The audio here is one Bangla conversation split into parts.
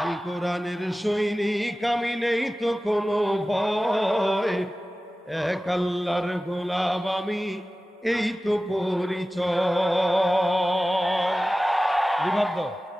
আল কোরআনের সৈনিক, আমি নেই তো কোনো ভয়। এক আল্লাহর গোলাম, আমি এই তো পরিচয়।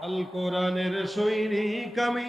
আল কোরআনের সৈনিক, আমি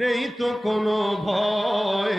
নেই তো কোনো ভয়।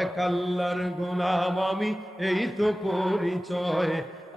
এক আল্লাহর গোলাম, আমি এই তো পরিচয়,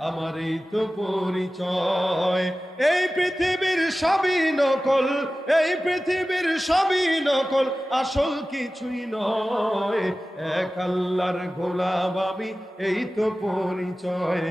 আমার এই তো পরিচয়। এই পৃথিবীর সবই নকল, এই পৃথিবীর সবই নকল। আসল কিছুই নয়, এক আল্লাহর গোলাম আমি, এই তো পরিচয়,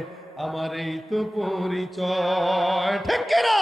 আমার এই তো পরিচয়। ঠিক কিনা?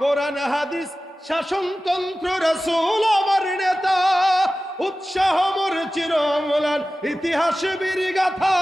কোরআন, হাদিস, শাসনতন্ত্র, রসুল, আমার নেতা, উৎসাহ মোর চিরমলান, ইতিহাস বীর গাথা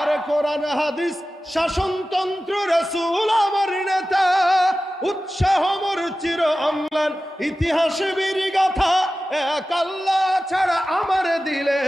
আর কোরআন, হাদিস শাসনতন্ত্র রসুল আমার নেতা, উৎসাহ মোর চির অম্লান। ইতিহাস গাথা, এক আল্লাহ ছাড়া আমার দিলে,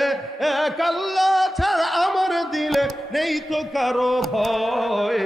এক আল্লাহ ছাড়া আমার দিলে নেই তো কারও ভয়।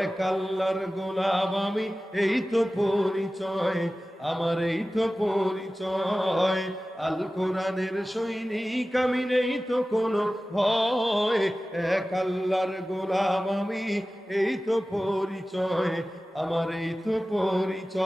এক আল্লাহর গোলাম আমি, এই তো পরিচয়। আমার এই তো পরিচয়। আল কোরআনের সৈনিক, আমি নেই তো কোনো ভয়। এক আল্লাহর গোলাম, আমি এই তো পরিচয়। আমার এই তো পরিচয়।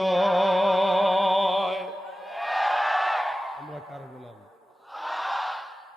আমরা কার গোলাম?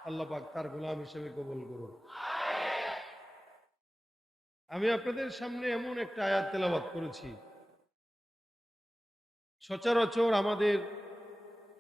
আল্লাহ পাক তার গোলাম হিসেবে কবুল করুন। আমি আপনাদের সামনে এমন একটা আয়াত তেলাবাত করেছি। সচরাচর আমাদের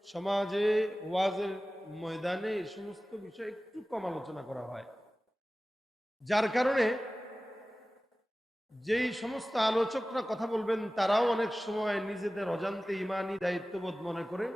সমাজে ওয়াজের ময়দানে এই সমস্ত বিষয় একটু কম আলোচনা করা হয়। যার কারণে যেই সমস্ত আলোচকরা কথা বলবেন, তারাও অনেক সময় নিজেদের অজান্তে ইমানি দায়িত্ববোধ মনে করে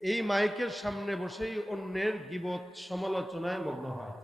এই মাইকের সামনে বসেই অন্যের গিবত সমালোচনায় মগ্ন হয়।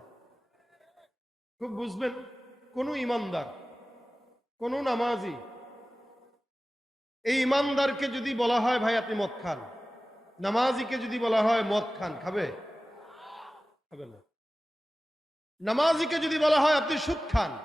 খুব বুঝবেন, কোন ইমানদার, কোন নামাজি এই ইমানদারকে যদি বলা হয়, ভাই, আপনি মদ খান। নামাজিকে যদি বলা হয়, মদ খান। খাবে? খাবে না। নামাজিকে যদি বলা হয়, আপনি সুদ খান।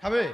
খাবে?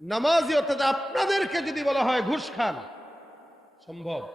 নামাজি অর্থাৎ আপনাদেরকে যদি বলা হয়, ঘুষ খান। সম্ভব?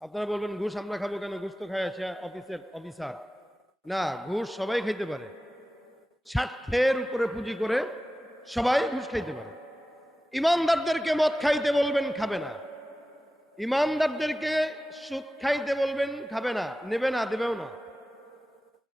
আপনারা বলবেন, ঘুষ আমরা খাব কেন? ঘুষ তো খাই আছে, অফিসের অফিসার। না, ঘুষ সবাই খাইতে পারে। স্বার্থের উপরে পুঁজি করে সবাই ঘুষ খাইতে পারে। ইমানদারদেরকে মদ খাইতে বলবেন, খাবে না। ইমানদারদেরকে সুদ খাইতে বলবেন, খাবে না, নেবে না, দেবেও না।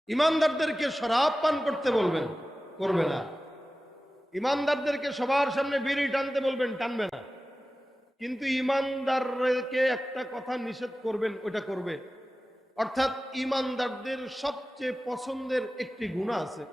ইমানদারদেরকে শরাব পান করতে বলবেন, করবে না। ইমানদারদেরকে সবার সামনে বিড়ি টানতে বলবেন, টানবে না। কিন্তু ইমানদারকে একটা কথা নিষেধ করবেন ওটা করবে। অর্থাৎ ইমানদারদের সবচেয়ে পছন্দের একটি গুণা আছে।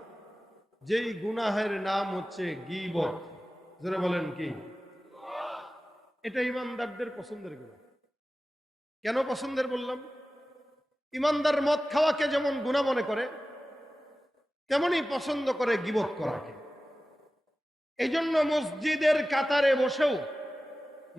যেই গুনাহের নাম হচ্ছে গিবত। জোরে বলেন কি? এটা ইমানদারদের পছন্দের গুণা কেন পছন্দের বললাম? ইমানদার মদ খাওয়াকে যেমন গুণা মনে করে, তেমনই পছন্দ করে গিবত করাকে। এই জন্য মসজিদের কাতারে বসেও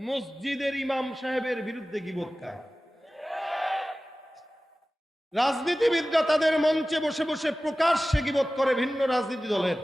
মসজিদের ইমাম সাহেবের বিরুদ্ধে গিবত খায়। রাজনীতিবিদরা তাদের মঞ্চে বসে বসে প্রকাশ্যে গিবত করে ভিন্ন রাজনীতি দলের।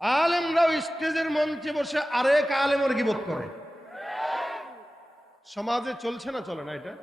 আলেমরাও স্টেজের মঞ্চে বসে আরেক আলেমের গিবত করে। সমাজে চলছে না চলে না এটা?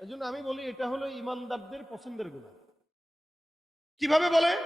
এজন্য আমি বলি, এটা হলো ইমানদারদের পছন্দের গুণা। কীভাবে বলে?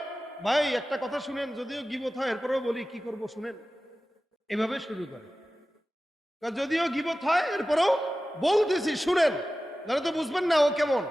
ভাই, একটা কথা শুনেন, যদিও গিবত হয়, এরপরেও বলি, কি করব শুনেন? এভাবে শুরু করে। যদিও গিবত হয়, এরপরেও বলতেছি, শুনেন। তাহলে তো বুঝবেন না ও কেমন।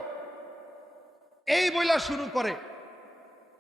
এই বইলা শুরু করে।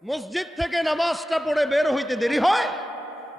মসজিদ থেকে নামাজটা পড়ে বের হইতে দেরি হয়?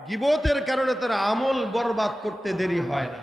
গিবতের কারণে তার আমল বরবাদ করতে দেরি হয় না।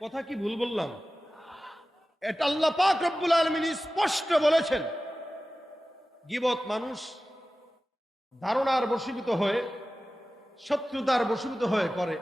কথা কি ভুল বললাম? এটা আল্লাহ পাক রব্বুল আলমিন স্পষ্ট বলেছেন। গিবত মানুষ ধারণার বশীভূত হয়ে, শত্রুতার বশীভূত হয়ে করে।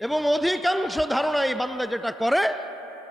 এবং অধিকাংশ ধারণাই বান্দা যেটা করে,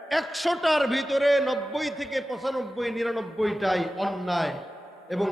একশোটার ভিতরে নব্বই থেকে পঁচানব্বই, নিরানব্বইটাই অন্যায়। এবং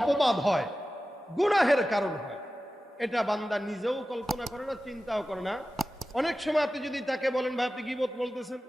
অপবাদ হয়, গুনাহের কারণ হয়। এটা বান্দা নিজেও কল্পনা করে না, চিন্তাও করে না। অনেক সময় আপনি যদি তাকে বলেন, ভাই, আপনি গিবত বলতেছেন?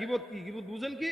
গিবত কি? গিবত বুঝেন কি?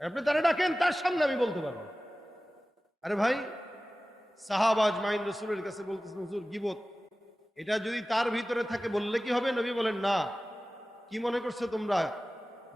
আপনি তারা ডাকেন, তার সামনে আমি বলতে পারব। আরে ভাই সাহাবাজ মাইন রসুলের কাছে বলতেছেন, হুজুর, গিবত, এটা যদি তার ভিতরে থাকে, বললে কি হবে? নবী বলেন, না। কি মনে করছ তোমরা?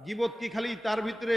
গিবত কি খালি তার ভিতরে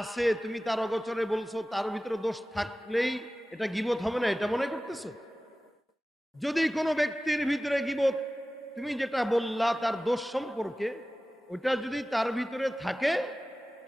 আছে, তুমি তার অগোচরে বলছো, তার ভিতরে দোষ থাকলেই এটা গিবত হবে না, এটা মনে করতেছো? যদি কোনো ব্যক্তির ভিতরে গিবত, তুমি যেটা বললা, তার দোষ সম্পর্কে, ওইটা যদি তার ভিতরে থাকে,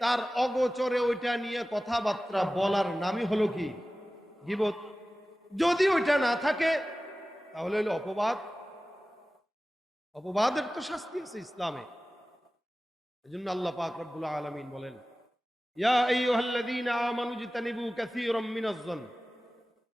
তার অগোচরে ওইটা নিয়ে কথাবার্তা বলার নামই হলো কি? গিবত। যদি ওইটা না থাকে, তাহলে হলো অপবাদ। অপবাদের তো শাস্তি আছে ইসলামে। এজন্য আল্লাহ পাক রব্বুল আলামিন বলেন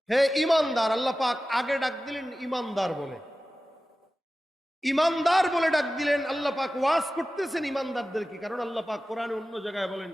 হে ইমানদার আল্লাহ পাক আগে ডাক দিলেন ইমানদার বলে। ইমানদার বলে ডাক দিলেন, আল্লাহ পাক ওয়াজ করতেছেন ইমানদারদেরকে কারণ আল্লাহ পাক কোরআনে অন্য জায়গায় বলেন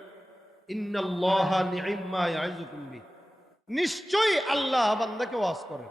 নিশ্চয়ই আল্লাহ বান্দাকে ওয়াজ করেন।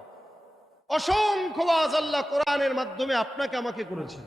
অসংখ্য ওয়াজ আল্লাহ কোরআনের মাধ্যমে আপনাকে আমাকে করেছেন।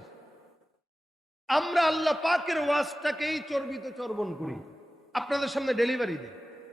আমরা আল্লাহ পাকের ওয়াজটাকেই চর্বিত চর্বণ করি। আপনাদের সামনে ডেলিভারি দিই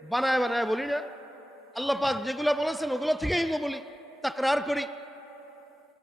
বানায় বানায় বলি না। আল্লাহ পাক যেগুলো বলেছেন ওগুলো থেকেই বলি, তাকরার করি।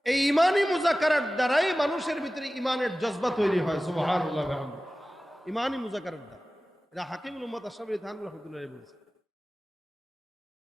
এই ইমানি মুজাকারার দ্বারাই মানুষের ভিতরে ইমানের জজবা তৈরি হয়, সুবহানাল্লাহ ওয়া বিহামদিহি। ইমানি মুজাকারার দ্বারা। এটা হাকিমুল উম্মত আশরাফ থান রহমতুল্লাহ বলেছে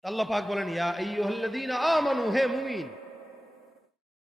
আল্লাহ পাক বলেন, ইয়া আইয়ুহাল্লাযীনা আমানু, হে মুমিন,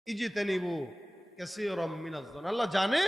ইজতানিবু কাসীরাম মিনাজ-জন আল্লাহ জানে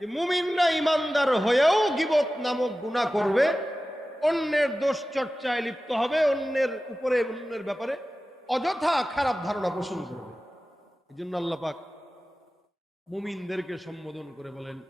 যে মুমিনরা ইমানদার হয়েও গিবত নামক গুনাহ করবে, অন্যের দোষ চর্চায় লিপ্ত হবে, অন্যের উপরে, অন্যের ব্যাপারে অযথা খারাপ ধারণা পোষণ করবে। এই জন্য আল্লাহ পাক মুমিনদেরকে সম্বোধন করে বলেন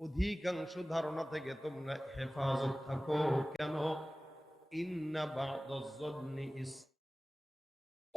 অধিকাংশ ধারণা থেকে তোমরা হেফাজত থাকো। কেন? ইস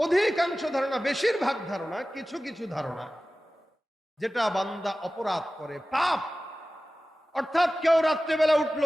অধিকাংশ ধারণা, বেশিরভাগ ধারণা, কিছু কিছু ধারণা, যেটা বান্দা অপরাধ করে, পাপ। অর্থাৎ কেউ রাত্রেবেলা উঠল,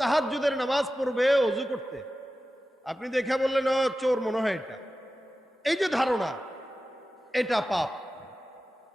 তাহাজ্জুদের নামাজ পড়বে, অজু করতে। আপনি দেখে বললেন চোর, মনে হয় এটা। এই যে ধারণা, এটা পাপ।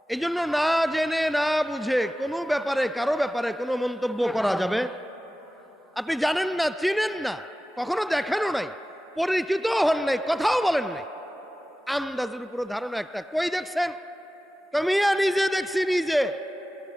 এই জন্য না জেনে, না বুঝে, কোনো ব্যাপারে, কারও ব্যাপারে কোনো মন্তব্য করা যাবে। আপনি জানেন না, চিনেন না, কখনো দেখেনও নাই পরিচিত হন নাই, কথাও বলেন নাই। আন্দাজের উপর ধারণা একটা। কই দেখছেন? কমিয়া নিজে দেখছি নিজে।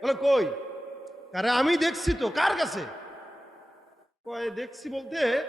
বলে, কই? আরে, আমি দেখছি তো, কার কাছে? কয়, দেখছি বলতে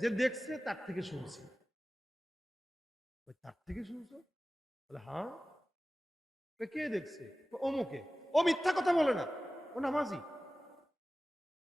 যে দেখছে তার থেকে শুনছি। তার থেকে শুনছো? বলে হ্যাঁ। কে দেখছে? অমুকে। ও মিথ্যা কথা বলে না। ও নামাজি।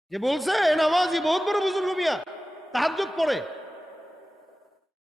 যে বলছে নামাজি, বহুত বড় বুজুর্গ মিয়া। তাহাজ্জুদ পড়ে।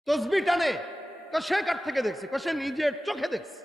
তসবি টানে। সে কার থেকে দেখছে সে নিজের চোখে দেখছে।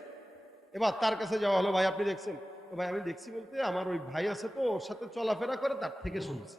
এবার তার কাছে যাওয়া হলো, ভাই, আপনি দেখছেন? তো ভাই, আমি দেখছি বলতে আমার ওই ভাই আছে তো, ওর সাথে চলাফেরা করে, তার থেকে শুনছি।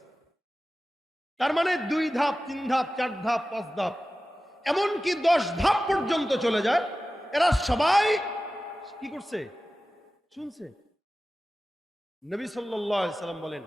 তার মানে দুই ধাপ, তিন ধাপ, চার ধাপ, পাঁচ ধাপ, এমনকি দশ ধাপ পর্যন্ত চলে যায়। এরা সবাই কি করছে? শুনছে। নবী সাল্লাম বলেন,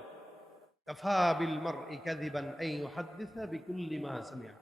কাফা বিল মারই কাযিবান আন ইউহাদ্দিসা বিকুল্লি মা সামিআ।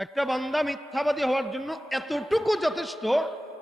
একটা বান্দা মিথ্যাবাদী হওয়ার জন্য এতটুকু যথেষ্ট,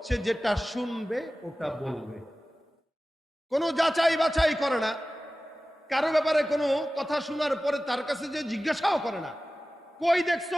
সে যেটা শুনবে, ওটা বলবে। কোনো যাচাই বাছাই করে না। কারও ব্যাপারে কোনো কথা শোনার পরে তার কাছে যে জিজ্ঞাসাও করে না। কই দেখছ?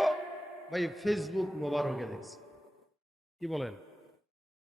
ভাই ফেসবুক মোবারকে দেখছি। কি বলেন?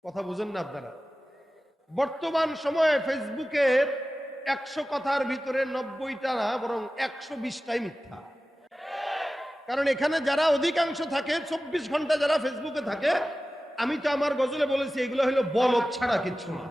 কথা বুঝেন না আপনারা। বর্তমান সময়ে ফেসবুকের একশো কথার ভিতরে নব্বইটা না, বরং একশো বিশটাই মিথ্যা। কারণ এখানে যারা অধিকাংশ থাকে, চব্বিশ ঘণ্টা যারা ফেসবুকে থাকে, আমি তো আমার গজলে বলেছি, এগুলো হলো বলদ ছাড়া কিছু না।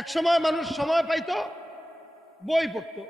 এক সময় মানুষ সময় পাইতো, বই পড়তো।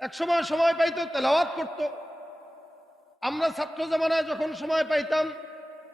এক সময় সময় পাইতো, তেলাওয়াত করত। আমরা ছাত্র জামানায় যখন সময় পাইতাম,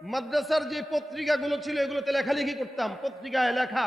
মাদ্রাসার যে পত্রিকাগুলো ছিল, এগুলোতে লেখালেখি করতাম। পত্রিকায় লেখা,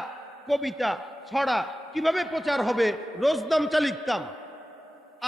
কবিতা, ছড়া, কীভাবে প্রচার হবে রোজনামচা লিখতাম।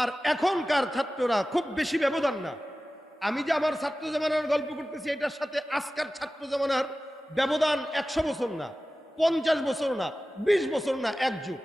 আর এখনকার ছাত্ররা খুব বেশি ব্যবধান না। আমি যে আমার ছাত্র জামানার গল্প করতেছি এটার সাথে আজকার ছাত্র জামানার ব্যবধান একশো বছর না পঞ্চাশ বছর না বিশ বছর না এক যুগ।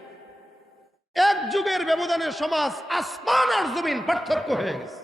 এক যুগের ব্যবধানে সমাজ আসমান আর জমিন পার্থক্য হয়ে গেছে।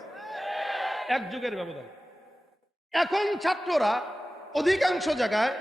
এক যুগের ব্যবধান। এখন ছাত্ররা অধিকাংশ জায়গায়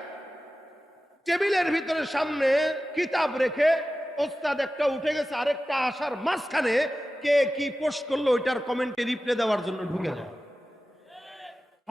টেবিলের ভিতরে সামনে কিতাব রেখে ওস্তাদ একটা উঠে গেছে আরেকটা আসার মাঝখানে কে কি পোস্ট করল ওইটার কমেন্টে রিপ্লে দেওয়ার জন্য ঢুকে যায়।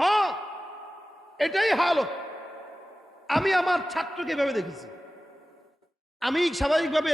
হ্যাঁ এটাই হালত। আমি আমার ছাত্রকে ভেবে দেখেছি। আমি স্বাভাবিকভাবে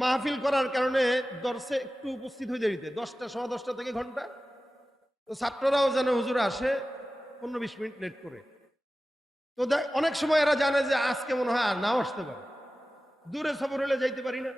মাহফিল করার কারণে দর্শে একটু উপস্থিত হয়ে দেরিতে দশটা, সোয়া দশটা থেকে ঘণ্টা। তো ছাত্ররাও যেন হুজুর আসে, পনেরো বিশ মিনিট লেট করে। তো দেখ অনেক সময় এরা জানে যে আজকে মনে হয় আর নাও আসতে পারে। দূরে সফর হলে যাইতে পারি না।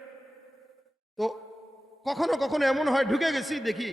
কখনো কখনো এমন হয়, ঢুকে গেছি, দেখি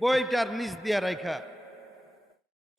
বইটার নিচ দিয়া রাইখা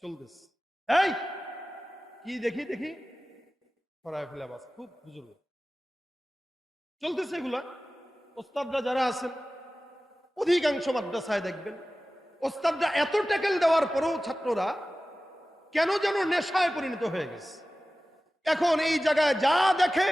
চলতেছে। এই! কি দেখি দেখি? ফরায় ফেলে বাস খুব বুঝল চলতেছে এগুলা। ওস্তাদরা যারা আছেন, অধিকাংশ মাদ্রাসায় দেখবেন, ওস্তাদরা এত ট্যাকেল দেওয়ার পরেও ছাত্ররা কেন যেন নেশায় পরিণত হয়ে গেছে। এখন এই জায়গায় যা দেখে,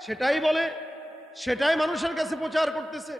সেটাই বলে, সেটাই মানুষের কাছে প্রচার করতেছে।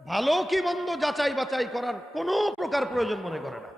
ভালো কি মন্দ যাচাই বাছাই করার কোনো প্রকার প্রয়োজন মনে করে না।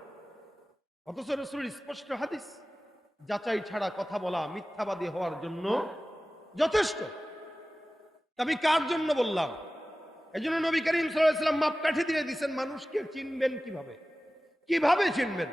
অথচ রসুল স্পষ্ট হাদিস, যাচাই ছাড়া কথা বলা মিথ্যাবাদী হওয়ার জন্য যথেষ্ট। আমি কার জন্য বললাম? এই জন্য নবী করিম সাল্লাম মাপকাঠি দিয়ে দিচ্ছেন মানুষকে চিনবেন কীভাবে? কীভাবে চিনবেন?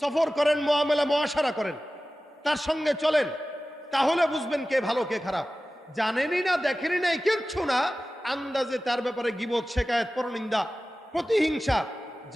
সফর করেন মোয়ামেলা মহাসারা করেন, তার সঙ্গে চলেন, তাহলে বুঝবেন কে ভালো, কে খারাপ। জানেনই না, দেখেনই না কিচ্ছু না আন্দাজে তার ব্যাপারে গিবত শেখায়ত পরনিন্দা, প্রতিহিংসা,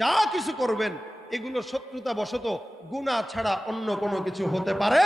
যা কিছু করবেন, এগুলো শত্রুতা বশত গুণা ছাড়া অন্য কোনো কিছু হতে পারে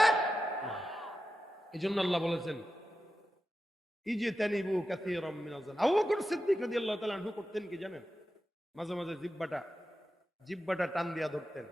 এই জন্য আল্লাহ বলেছেন করতেন কি জানেন? মাঝে মাঝে জিব্বাটা জিব্বাটা টান দিয়া ধরতেন।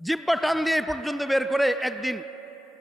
জিব্বা টান দিয়ে পর্যন্ত বের করে একদিন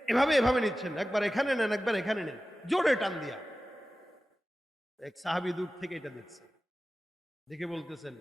এভাবে এভাবে নিচ্ছেন। একবার এখানে নেন, একবার এখানে নেন। জোরে টান দিয়া। এক সাহাবি দূর থেকে এটা দেখছে। দেখে বলতেছেন,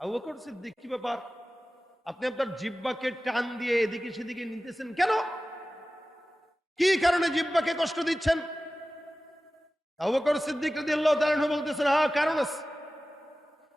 আবু বকর সিদ্দিক, কি ব্যাপার? আপনি আপনার জিব্বাকে টান দিয়ে এদিকে সেদিকে নিতেছেন কেন? কি কারণে জিব্বাকে কষ্ট দিচ্ছেন? আবু বকর সিদ্দিক রাদিয়াল্লাহু তাআলা বলতেছেন হ্যাঁ কারণ আছে।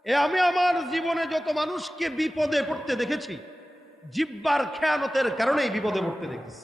এ আমি আমার জীবনে যত মানুষকে বিপদে পড়তে দেখেছি জিব্বার খেয়ানতের কারণেই বিপদে পড়তে দেখেছি।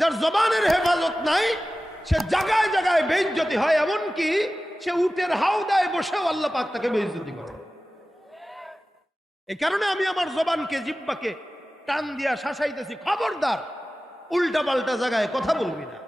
যার জবানের হেফাজত নাই, সে জায়গায় জায়গায় বেইজ্জতি হয়, এমনকি সে উটের হাওদায় বসেও আল্লাহ পাক তাকে বেইজ্জতি করে। এই কারণে আমি আমার জবানকে, জিব্বাকে টান দিয়া শাসাইতেছি, খবরদার উল্টা পাল্টা জায়গায় কথা বলবি না।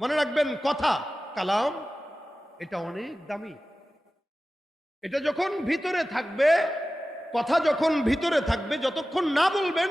মনে রাখবেন, কথা, কালাম, এটা অনেক দামি। এটা যখন ভিতরে থাকবে, কথা যখন ভিতরে থাকবে, যতক্ষণ না বলবেন,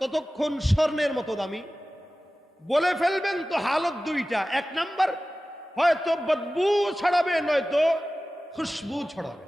ততক্ষণ স্বর্ণের মতো দামি। বলে ফেলবেন তো হালত দুইটা, এক নাম্বার হয়তো বদবু ছড়াবে, নয়তো খুশবু ছড়াবে।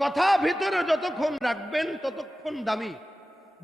কথা ভিতরে যতক্ষণ রাখবেন, ততক্ষণ দামি।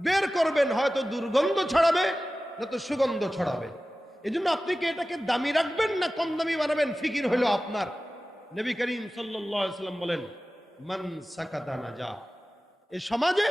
বের করবেন, হয়তো দুর্গন্ধ ছড়াবে, নয়তো সুগন্ধ ছড়াবে। এই জন্য আপনি কি এটাকে দামি রাখবেন না কম দামি বানাবেন? ফিকির হলো আপনার। নবী করিম সাল্লাম বলেন, মান সাকাতা না যা এই সমাজে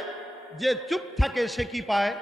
যে চুপ থাকে, সে কি পায়?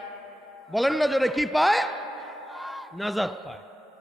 বলেন না জোরে, কি পায়? নাজাদ পায়।